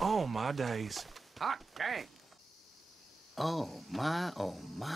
Oh my days. Hot dang. Oh, my, oh, my.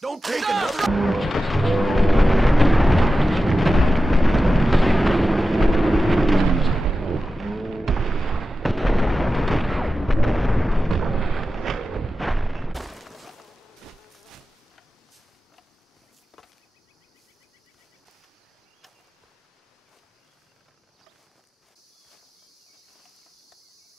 Don't take another...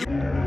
Put him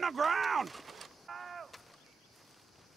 the ground!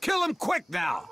Kill him quick now!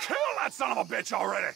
Kill that son of a bitch already!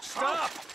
Stop!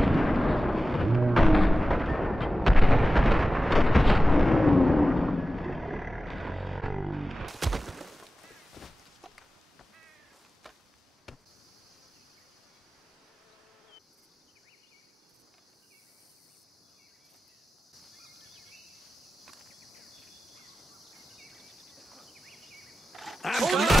I'm